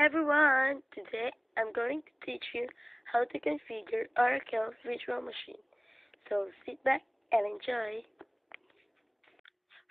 everyone! Today I'm going to teach you how to configure Oracle Virtual Machine. So sit back and enjoy.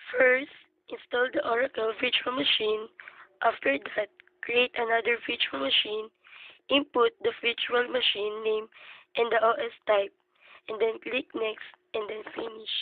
First, install the Oracle Virtual Machine. After that, create another virtual machine, input the virtual machine name and the OS type, and then click Next and then Finish.